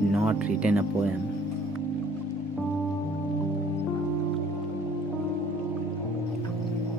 not written a poem.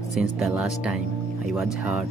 Since the last time I was hurt,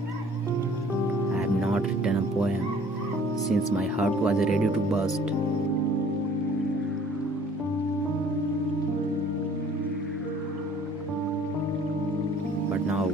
I have not written a poem since my heart was ready to burst. But now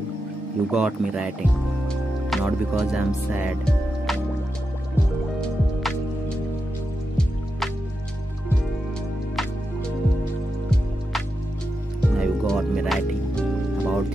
you got me writing, not because I am sad.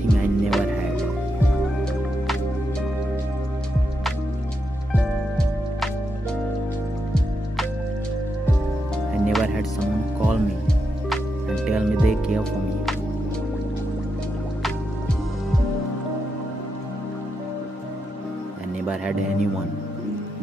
About things I never had. I never had someone call me and tell me they care for me. I never had anyone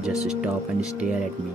just stop and stare at me.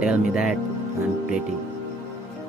Tell me that I'm pretty,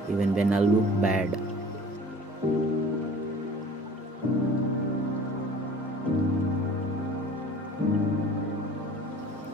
even when I look bad.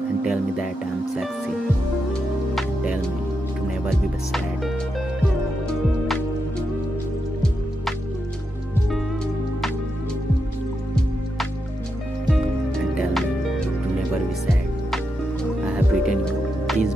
And tell me that I'm sexy. And tell me to never be sad. and tell me to never be sad. I have written this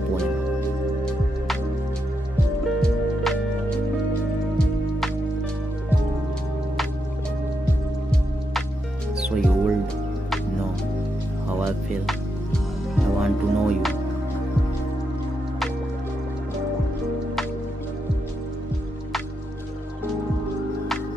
So you will know how I feel. I want to know you.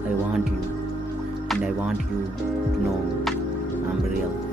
I want you, and I want you to know I'm real.